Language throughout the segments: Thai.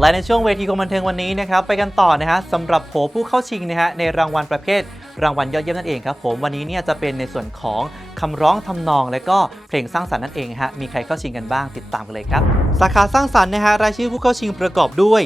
และในช่วงเวทีของบันเทิงวันนี้นะครับไปกันต่อนะฮะสำหรับโผผู้เข้าชิงนะฮะในรางวัลประเภทรางวัลยอดเยี่ยมนั่นเองครับผมวันนี้เนี่ยจะเป็นในส่วนของคำร้องทำนอง และก็เพลงสร้างสรรค์นั่นเองฮะมีใครเข้าชิงกันบ้างติดตามกันเลยครับ สาขาสร้างสรรค์นะฮะรายชื่อผู้เข้าชิงประกอบด้วย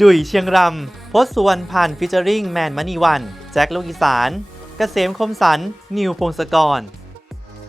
ดุยเชียงรำพศสุวรรณพันธ์ฟิชเจอริงแมนมณีวัน แจ็คลูกอีสาน เกษมคมสันนิวพงศกร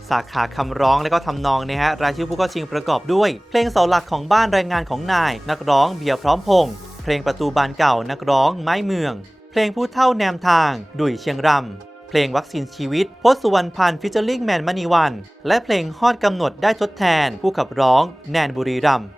สาขาคำร้องและก็ทำนองนะฮะรายชื่อผู้เข้าชิงประกอบด้วย เพลงเสาหลักของบ้านแรงงานของนาย นักร้องเบียร์พร้อมพงษ์เพลงประตูบานเก่านักร้องไม้เมือง เพลงผู้เท่าแนมทาง ดุยเชียงรำเพลงวัคซีนชีวิตพศสุวรรณพันธ์ฟิชเจอร์ลิงแมนมณีวัน และเพลงฮอดกำหนดได้ทดแทน ผู้ขับร้องแนนบุรีรัมย์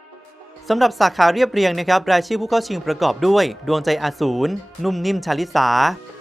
สำหรับสาขาเรียบเรียงนะครับรายชื่อผู้เข้าชิงประกอบด้วย ดวงใจอาสูรนุ่มนิ่มชาลิสา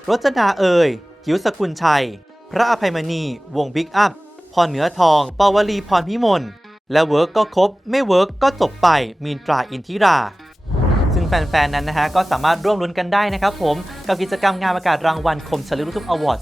รจนาเอ่ยจิ๋วสกุลชัย พระอภัยมณี วงบิ๊กอัพ พรเหนือทองปาวลีพรพิมล และเวิร์กก็ครบ ไม่เวิร์กก็จบไป มีนตราอินทิรา ซึ่งแฟน ๆ นั้นนะฮะ ก็สามารถร่วมลุ้นกันได้นะครับผม กับกิจกรรมงานประกาศรางวัลคมชลึกลูกทุ่งอวอร์ด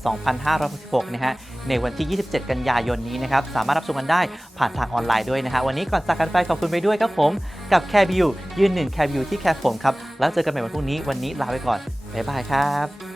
2566 นะฮะ ในวันที่ 27 กันยายนนี้นะครับ สามารถรับชมกันได้ผ่านทางออนไลน์ด้วยนะฮะ วันนี้ก่อนจากกันไปขอบคุณไปด้วยครับผม กับแคบิวยืนหนึ่งแคบิวที่แคร์ผมครับ แล้วเจอกันใหม่วันพรุ่งนี้ วันนี้ลาไปก่อน บ๊ายบายครับ